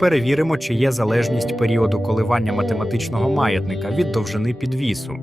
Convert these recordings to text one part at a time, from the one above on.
Перевіримо, чи є залежність періоду коливання математичного маятника від довжини підвісу.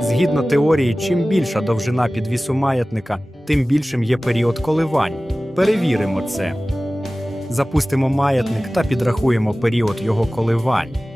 Згідно теорії, чим більша довжина підвісу маятника, тим більшим є період коливань. Перевіримо це. Запустимо маятник та підрахуємо період його коливань.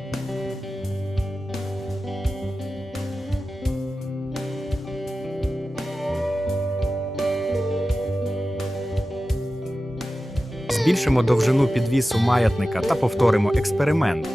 Збільшимо довжину підвісу маятника та повторимо експеримент.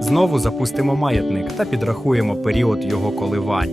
Знову запустимо маятник та підрахуємо період його коливань.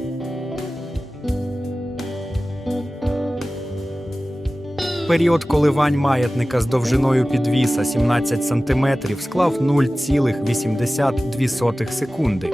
Період коливань маятника з довжиною підвіса 17 см склав 0,82 секунди.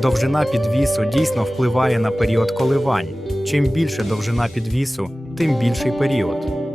Довжина підвісу дійсно впливає на період коливань. Чим більше довжина підвісу, тим більший період.